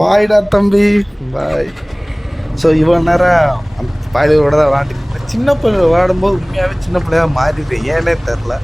பாய்டா தம்பி. பாய் ஸோ இவ்வளோ நேரம் பாய்களோட தான் விளாண்டுக்கிட்டேன் சின்ன பிள்ளை விளையாடும்போது உண்மையாகவே சின்ன பிள்ளையாக மாறிட்டேன். ஏனே தெரில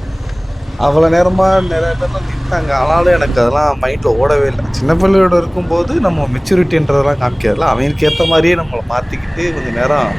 அவ்வளோ நேரமாக நிறைய பேர்லாம் திட்டாங்க ஆனாலும் எனக்கு அதெல்லாம் மைண்டில் ஓடவே இல்லை. சின்ன பிள்ளையோட இருக்கும்போது நம்ம மெச்சூரிட்டின்றதெல்லாம் காமிக்கிறதுல அவங்களுக்கு ஏற்ற மாதிரியே நம்மளை மாற்றிக்கிட்டு கொஞ்சம் நேரம்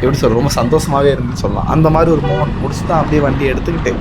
எப்படி சொல்ல ரொம்ப சந்தோஷமாகவே இருந்துன்னு சொல்லலாம். அந்த மாதிரி ஒரு மூமெண்ட் முடிச்சு தான் அப்படியே வண்டி எடுத்துக்கிட்டு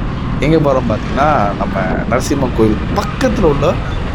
எங்கே போகிறோம் பார்த்தீங்கன்னா நம்ம நரசிம்மன் கோயில் பக்கத்தில் உள்ள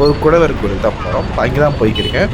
ஒரு குடவர் கோயில் தான் போகிறோம். அங்கே தான் போய்க்கிருக்கேன்.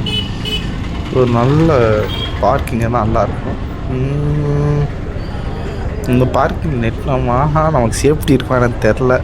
ஒரு நல்ல பார்க்கிங் தான் நல்லா இருக்கும். இந்த பார்க்கிங் நெட்லாமா நமக்கு சேஃப்டி இருக்கான்னு தெரில.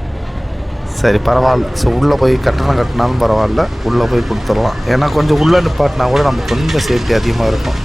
சரி பரவாயில்ல. ஸோ உள்ளே போய் கட்டணம் கட்டினாலும் பரவாயில்ல. உள்ளே போய் கொடுத்துடலாம். ஏன்னா கொஞ்சம் உள்ளே நிப்பாட்டினா கூட நமக்கு கொஞ்சம் சேஃப்டி அதிகமாக இருக்கும்.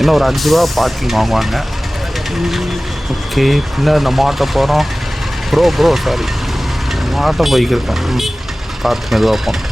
இன்னும் ஒரு அஞ்சு ரூபா பார்க்கிங் வாங்குவாங்க. ஓகே பின்னாடி நம்ம ஆட்டோ போகிறோம் ப்ரோ ப்ரோ சாரி நம்ம ஆட்டோ போய்க்கிருக்கோம் ம் பார்த்து மெதுவாக போகணும்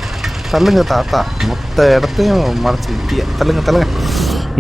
தள்ளுங்க தாத்தா மொத்த இடத்தையும் மறைச்சி விட்டிய தள்ளுங்க தள்ளுங்க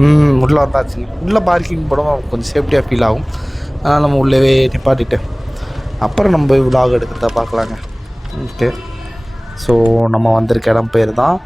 ம் உள்ளே வந்தாச்சுங்க உள்ளே பார்க்கிங் போடுவோம் கொஞ்சம் சேஃப்டியாக ஃபீல் ஆகும் அதனால் நம்ம உள்ளவே நிப்பாட்டிட்டு அப்புறம் நம்ம போய் விலாக் எடுக்கிறத பார்க்கலாங்க ஓகே ஸோ நம்ம வந்திருக்க இடம் பேர் தான்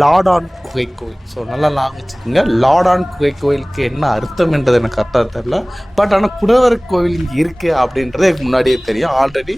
லாடான் குகை கோயில் ஸோ நல்லா லாங் வச்சுக்கோங்க. லாடான் குகை கோயிலுக்கு என்ன அர்த்தம் என்றது எனக்கு கரெக்டாக தெரில பட் ஆனால் குடவர் கோவில் இங்கே இருக்குது அப்படின்றது எனக்கு முன்னாடியே தெரியும். ஆல்ரெடி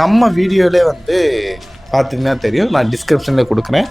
நம்ம வீடியோவிலே வந்து பார்த்தீங்கன்னா தெரியும். நான் டிஸ்கிரிப்ஷனில் கொடுக்குறேன்.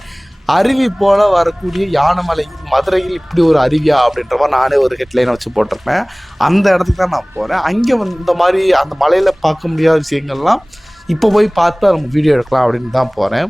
அருவி போல வரக்கூடிய யானைமலையில் மதுரையில் இப்படி ஒரு அருவியா அப்படின்ற மாதிரி நானே ஒரு ஹெட்லைனை வச்சு போட்டிருப்பேன். அந்த இடத்துக்கு தான் நான் போகிறேன் அங்கே வந்து இந்த மாதிரி அந்த மலையில் பார்க்க முடியாத விஷயங்கள்லாம் இப்போ போய் பார்த்தா நம்ம வீடியோ எடுக்கலாம் அப்படின்னு தான் போகிறேன்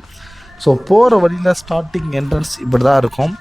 ஸோ போகிற வழியில் ஸ்டார்டிங் என்ட்ரன்ஸ் இப்படி தான் இருக்கும்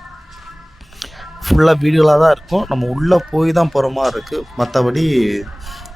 ஃபுல்லாக வீடியோலாக தான் இருக்கும். நம்ம உள்ளே போய் தான் போகிற மாதிரி இருக்குது மற்றபடி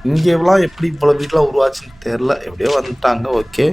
இங்கேலாம் எப்படி இவ்வளோ வீடெலாம் உருவாச்சுன்னு தெரில எப்படியோ வந்துட்டாங்க ஓகே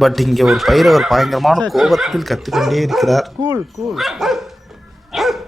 பட் இங்கே ஒரு பயிரவர் பயங்கரமான கோபத்தில் கற்றுக்கொண்டே இருக்கிறார். கூல் கூல்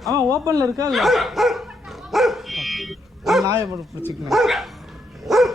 அவன் ஓப்பனில் இருக்கா இல்லை? நாயை போட்டு பிடிச்சிக்கணும்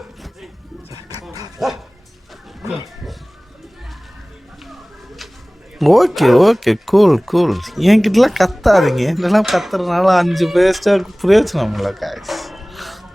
ஓகே ஓகே கூல் கூல் என்கிட்டலாம் கத்தாதீங்க. இதெல்லாம் கத்துறதுனால அஞ்சு பேஸ்ட்டாக பிரயோஜனம் இல்லை காய்ஸ்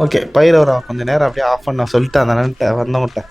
ஓகே பயிரவரை கொஞ்சம் நேரம் அப்படியே ஆஃப் பண்ண சொல்லிட்டேன். அந்த வந்தவன்ட்ட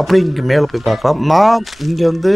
அப்படியே இங்கே மேலே போய் பார்க்கலாம். நான் இங்கே வந்து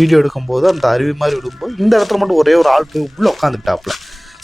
வீடியோ எடுக்கும்போது அந்த அருவி மாதிரி விடும்போது இந்த இடத்துல மட்டும் ஒரே ஒரு ஆள் போய் உள்ளே உட்காந்துட்டாப்புல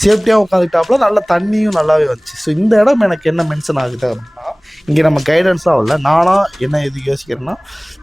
சேஃப்டியாக உட்காந்துட்டாப்புல நல்ல தண்ணியும் நல்லாவே வந்துச்சு. ஸோ இந்த இடம் எனக்கு என்ன மென்ஷன் ஆகுது அப்படின்னா இங்கே நம்ம கைடன்ஸாக இல்லை நானாக என்ன இது யோசிக்கிறேன்னா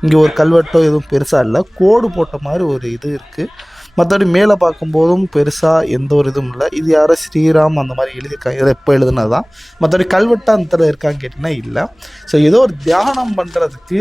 இங்கே ஒரு கல்வெட்டோ எதுவும் பெருசாக இல்லை. கோடு போட்ட மாதிரி ஒரு இது இருக்குது மற்றபடி மேலே பார்க்கும்போதும் பெருசாக எந்த ஒரு இதுவும் இல்லை. இது யாரோ ஸ்ரீராம் அந்த மாதிரி எழுதியிருக்காங்க இதை எப்போ எழுதுனது தான் மற்றபடி கல்வெட்டா அந்த இருக்கான்னு கேட்டிங்கன்னா இல்லை. ஸோ ஏதோ ஒரு தியானம் பண்ணுறதுக்கு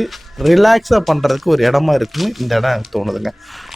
ரிலாக்ஸாக பண்ணுறதுக்கு ஒரு இடமா இருக்குன்னு இந்த இடம் எனக்கு தோணுதுங்க.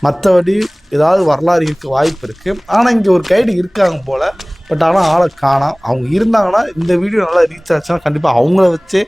மற்றபடி ஏதாவது வரலாறு இருக்க வாய்ப்பு இருக்குது ஆனால் இங்கே ஒரு கைடு இருக்காங்க போல். பட் ஆனால் ஆளை காணாம். அவங்க இருந்தாங்கன்னா இந்த வீடியோ நல்லா ரீச் ஆச்சுன்னா கண்டிப்பாக அவங்கள வச்சே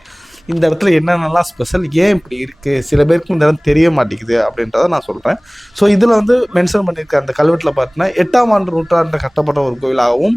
இந்த இடத்துல என்னென்னலாம் ஸ்பெஷல் ஏன் இப்படி இருக்குது சில பேருக்கு இந்த இடம் தெரிய மாட்டேங்குது அப்படின்றத நான் சொல்கிறேன் ஸோ இதில் வந்து மென்ஷன் பண்ணியிருக்க அந்த கல்வெட்டில் பார்த்தீங்கன்னா எட்டாம் ஆண்டு நூற்றாண்டு கட்டப்பட்ட ஒரு கோவிலாகவும்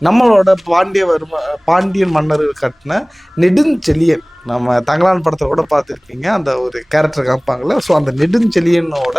நம்மளோட பாண்டிய வரும பாண்டியன் மன்னர்கள் கட்டின நெடுஞ்செழியன் நம்ம தங்களான் படத்தை கூட பார்த்துருப்பீங்க. அந்த ஒரு கேரக்டர் காமிப்பாங்கள்ல ஸோ அந்த நெடுஞ்செழியனோட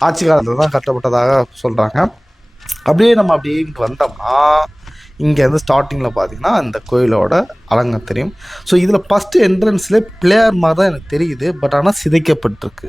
ஆட்சி காலத்தில் தான் கட்டப்பட்டதாக சொல்கிறாங்க அப்படியே நம்ம அப்படியே வந்தோம்னா இங்கே வந்து ஸ்டார்டிங்கில் பார்த்தீங்கன்னா அந்த கோயிலோட அலங்கம் தெரியும் ஸோ இதில் ஃபஸ்ட்டு என்ட்ரன்ஸ்லேயே பிளேயர் மாதிரி தான் எனக்கு தெரியுது பட் ஆனால் சிதைக்கப்பட்டிருக்கு.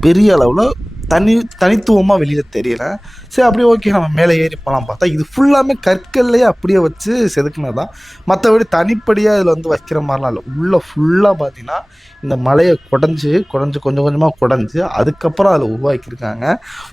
பெரிய அளவில் தனி தனித்துவமாக வெளியில் தெரியல. சரி அப்படியே ஓகே நம்ம மேலே ஏறி போகலாம் பார்த்தா இது ஃபுல்லாமே கற்கள்லேயே அப்படியே வச்சு செதுக்குனது தான் மற்றபடி தனிப்படியாக இதில் வந்து வைக்கிற மாதிரிலாம் இல்லை. உள்ளே ஃபுல்லாக பார்த்தீங்கன்னா இந்த மலையை குடஞ்சி குடஞ்சி கொஞ்சம் கொஞ்சமாக குடஞ்சி அதுக்கப்புறம் அதில் உருவாக்கியிருக்காங்க.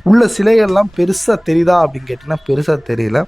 உள்ள சிலைகள்லாம் பெருசாக தெரியுதா அப்படின்னு கேட்டிங்கன்னா பெருசாக தெரியல.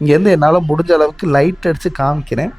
இங்கேருந்து என்னால் முடிஞ்ச அளவுக்கு லைட் அடித்து காமிக்கிறேன்.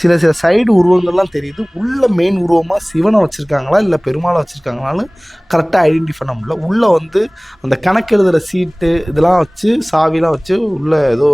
சில சில சைடு உருவங்கள்லாம் தெரியுது. உள்ள மெயின் உருவமாக சிவனை வச்சுருக்காங்களா? இல்லை பெருமாளை வச்சுருக்காங்களான்னு கரெக்டாக ஐடென்டிஃபை பண்ண முடியல. உள்ளே வந்து அந்த கணக்கு எழுதுகிற சீட்டு இதெல்லாம் வச்சு சாவிலாம் வச்சு உள்ளே ஏதோ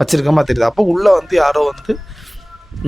வச்சுருக்க மாதிரி தெரியுது. அப்போ உள்ளே வந்து யாரோ வந்து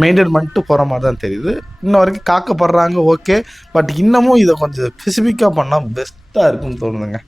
மெயின்டைன் பண்ணிட்டு போகிற மாதிரி தான் தெரியுது. இன்ன வரைக்கும் காக்கப்படுறாங்க ஓகே பட் இன்னமும் இதை கொஞ்சம் ஸ்பெசிஃபிக்காக பண்ணால் பெஸ்ட்டாக இருக்கும்னு தோணுதுங்க.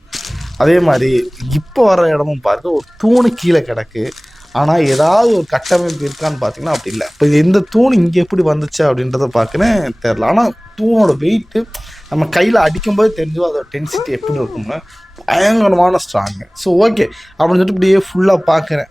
அதே மாதிரி இப்போ வர இடமும் பாருங்க ஒரு தூணு கீழே கிடக்கு. ஆனால் ஏதாவது ஒரு கட்டமைப்பு இருக்கான்னு பார்த்தீங்கன்னா அப்படி இல்லை. இப்போ எந்த தூண் இங்கே எப்படி வந்துச்சு அப்படின்றத பார்க்குறேன் தெரில ஆனால் தூணோட வெயிட்டு நம்ம கையில் அடிக்கும்போது தெரிஞ்சோ அதோட டென்சிட்டி எப்படி இருக்கும்னு பயங்கரமான ஸ்ட்ராங்கு ஸோ ஓகே அப்படின்னு சொல்லிட்டு இப்படியே ஃபுல்லாக பார்க்குறேன்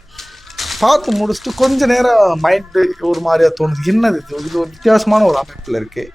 பார்த்து முடிச்சுட்டு கொஞ்ச நேரம் மைண்டு ஒரு மாதிரியா தோணுது. என்னது இது? இது ஒரு வித்தியாசமான ஒரு அமைப்பில் இருக்குது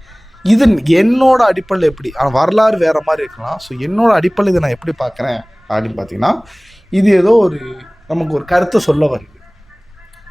இது என்னோட அடிப்படையில் எப்படி? ஆனால் வரலாறு வேறு மாதிரி இருக்கலாம். ஸோ என்னோட அடிப்படையில் இதை நான் எப்படி பார்க்குறேன் அப்படின்னு பார்த்தீங்கன்னா இது ஏதோ ஒரு நமக்கு ஒரு கருத்தை சொல்ல வருது.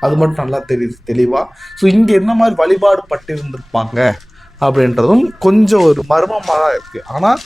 அது மட்டும் நல்லா தெரியுது தெளிவாக ஸோ இங்கே என்ன மாதிரி வழிபாடு பட்டுருந்திருப்பாங்க அப்படின்றதும் கொஞ்சம் ஒரு மர்மமாக தான் இருக்குது ஆனால்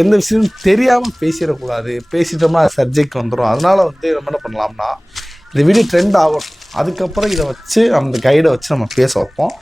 எந்த விஷயமும் தெரியாமல் பேசிடக்கூடாது. பேசிட்டோம்னா சர்ஜைக்கு வந்துடும் அதனால வந்து நம்ம என்ன பண்ணலாம்னா இந்த வீடியோ ட்ரெண்ட் ஆகணும் அதுக்கப்புறம் இதை வச்சு அந்த கைடை வச்சு நம்ம பேச வைப்போம்.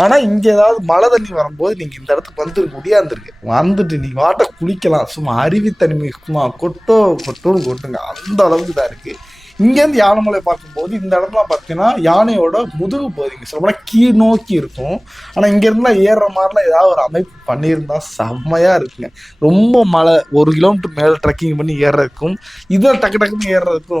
ஆனால் இங்கே ஏதாவது மழை தண்ணி வரும்போது நீங்கள் இந்த இடத்துக்கு வந்து முடியாந்துருக்கு. வந்துட்டு நீங்கள் வாட்ட குளிக்கலாம். சும்மா அருவி தனிமை சும்மா கொட்டோ கொட்டோன்னு கொட்டுங்க. அந்த அளவுக்கு தான் இருக்குது இங்கேருந்து யானைமலை பார்க்கும்போது இந்த இடத்துல பார்த்தீங்கன்னா யானையோட முதுகு பகுதிங்க சொல்லப்போனால் கீழ் நோக்கி இருக்கும். ஆனால் இங்கேருந்துலாம் ஏறுற மாதிரிலாம் ஏதாவது ஒரு அமைப்பு பண்ணியிருந்தா செம்மையாக இருக்குங்க. ரொம்ப மலை ஒரு கிலோமீட்டர் மேலே ட்ரெக்கிங் பண்ணி ஏறுறதுக்கும் இதில் டக்கு டக்குன்னு ஏறுறதுக்கும்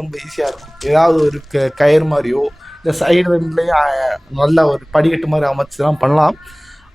ரொம்ப ஈஸியாக இருக்கும். ஏதாவது ஒரு க கயிறு மாதிரியோ இந்த சைடு ரெண்டுலேயும் நல்ல ஒரு படிக்கட்டு மாதிரி அமைச்சுலாம் பண்ணலாம்.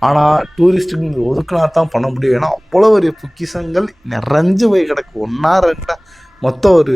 ஆனால் டூரிஸ்ட்டுக்கு ஒதுக்குனா தான் பண்ண முடியும். ஏன்னா அவ்வளோ ஒரு பொக்கிசங்கள் நிறைஞ்சு போய் கிடக்கு. ஒன்றா ரெண்டா மொத்தம் ஒரு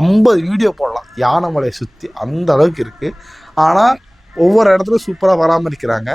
ஐம்பது வீடியோ போடலாம். யானைமலையை சுற்றி அந்த அளவுக்கு இருக்குது ஆனால் ஒவ்வொரு இடத்துலையும் சூப்பராக பராமரிக்கிறாங்க.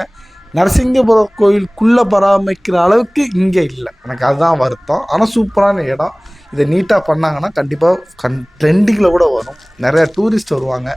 நரசிங்கபுரம் கோயிலுக்குள்ளே பராமரிக்கிற அளவுக்கு இங்கே இல்லை. எனக்கு அதுதான் வருத்தம். ஆனால் சூப்பரான இடம். இதை நீட்டாக பண்ணாங்கன்னா கண்டிப்பாக கண் ட்ரெண்டிங்கில் கூட வரும். நிறையா டூரிஸ்ட் வருவாங்க.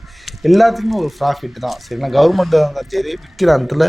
எல்லாத்துக்குமே ஒரு ப்ராஃபிட் தான். சரிங்களா கவர்மெண்ட்டாக இருந்தாலும் சரி விற்கிறாந்தத்தில்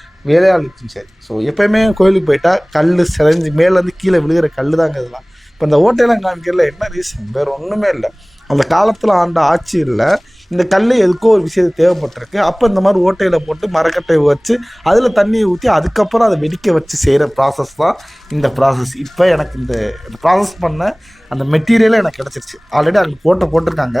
வேலையாளுக்கும் சரி. ஸோ எப்பயுமே கோயிலுக்கு போயிட்டால் கல் சிறைஞ்சு மேலேருந்து கீழே விழுகிற கல் தாங்க இதெல்லாம். இப்போ இந்த ஓட்டையெல்லாம் காமிக்கிறதுல என்ன ரீசன் வேறு ஒன்றுமே இல்லை. அந்த காலத்தில் ஆண்ட ஆட்சி இல்லை. இந்த கல் எதுக்கோ ஒரு விஷயம் தேவைப்பட்டிருக்கு. அப்போ இந்த மாதிரி ஓட்டையில் போட்டு மரக்கட்டையை வச்சு அதில் தண்ணியை ஊற்றி அதுக்கப்புறம் அதை வெடிக்க வச்சு செய்கிற ப்ராசஸ் தான் இந்த ப்ராசஸ் இப்போ எனக்கு இந்த ப்ராசஸ் பண்ண அந்த மெட்டீரியலே எனக்கு கிடச்சிருச்சு. ஆல்ரெடி அங்கே ஓட்டை போட்டிருக்காங்க.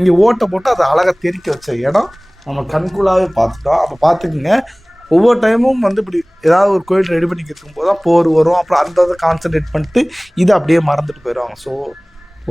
இங்கே ஓட்டை போட்டு அதை அழகாக தெறிக்க வச்ச இடம் நம்ம கண்குள்ளாவே பார்த்துட்டோம். அப்போ பார்த்துக்குங்க. ஒவ்வொரு டைமும் வந்து இப்படி ஏதாவது ஒரு கோயில் ரெடி பண்ணி இருக்கும்போது தான் போர் வரும். அப்புறம் அந்த இதை கான்சென்ட்ரேட் பண்ணிட்டு இதை அப்படியே மறந்துட்டு போயிடுவாங்க. ஸோ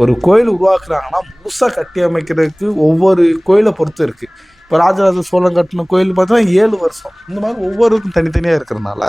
ஒரு கோயில் உருவாக்குறாங்கன்னா முழுசாக கட்டி அமைக்கிறதுக்கு ஒவ்வொரு கோயிலை பொறுத்து இருக்குது இப்போ ராஜராஜ சோழன் கட்டின கோயில் பார்த்தீங்கன்னா ஏழு வருஷம். இந்த மாதிரி ஒவ்வொருக்கும் தனித்தனியாக இருக்கிறனால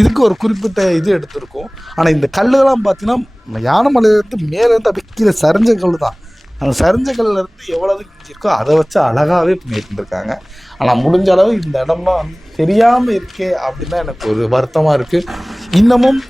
இதுக்கு ஒரு குறிப்பிட்ட இது எடுத்திருக்கும். ஆனால் இந்த கல்லுகள்லாம் பார்த்தீங்கன்னா யானைமலையிலேருந்து மேலேருந்து அப்படியே கீழே சரிஞ்ச கல் தான் அந்த சரிஞ்ச இருந்து எவ்வளவு இருக்கோ அதை வச்சு அழகாகவே பண்ணிட்டு இருந்திருக்காங்க ஆனால் முடிஞ்ச அளவு இந்த இடம்லாம் வந்து தெரியாமல் இருக்கே அப்படின்னா எனக்கு ஒரு வருத்தமாக இருக்குது இன்னமும்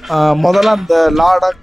முதல்ல அந்த லாடக்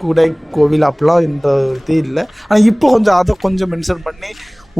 கூடை கோவில் அப்படிலாம் இந்த இது இல்லை. ஆனால் இப்போ கொஞ்சம் அதை கொஞ்சம் மென்ஷன் பண்ணி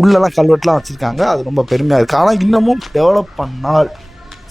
உள்ளெல்லாம் கல்வெட்டுலாம் வச்சுருக்காங்க. அது ரொம்ப பெருமையாக இருக்குது ஆனால் இன்னமும் டெவலப் பண்ணால்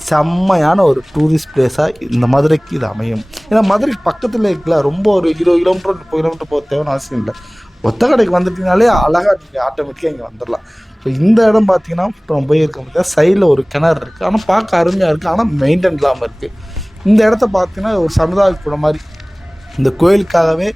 செம்மையான ஒரு டூரிஸ்ட் பிளேஸாக இந்த மதுரைக்கு இது அமையும். ஏன்னா மதுரைக்கு பக்கத்தில் இருக்குல்ல ரொம்ப ஒரு இருபது கிலோமீட்டர் முப்பது கிலோமீட்டர் போக தேவையான அவசியம் இல்லை. ஒத்த கடைக்கு வந்துட்டீங்கனாலே அழகாக நீங்கள் ஆட்டோமேட்டிக்காக இங்கே வந்துடலாம் இப்போ இந்த இடம் பார்த்தீங்கன்னா இப்போ நம்ம போயிருக்க முடியாது சைடில் ஒரு கிணறு இருக்குது ஆனால் பார்க்க அருமையாக இருக்குது ஆனால் மெயின்டைன் இல்லாமல் இருக்குது இந்த இடத்த பார்த்தீங்கன்னா ஒரு சமுதாய கூட மாதிரி. இந்த கோயிலுக்காகவே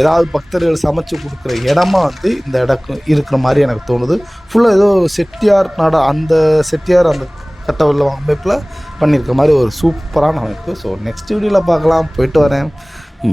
ஏதாவது பக்தர்கள் சமைச்சு கொடுக்குற இடமா வந்து இந்த இடம் இருக்கிற மாதிரி எனக்கு தோணுது. ஃபுல்லாக ஏதோ செட்டியார் நாடா அந்த செட்டியார் அந்த கட்டவில் அமைப்பில் பண்ணியிருக்க மாதிரி ஒரு சூப்பரான அமைப்பு. ஸோ நெக்ஸ்ட் வீடியோவில் பார்க்கலாம். போயிட்டு வரேன்.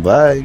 பாய்